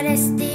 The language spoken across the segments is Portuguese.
But I still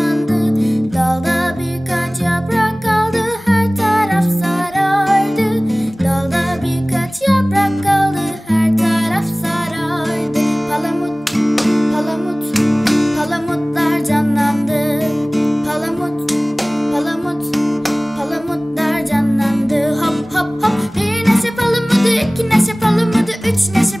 Christmas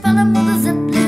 pela mudas a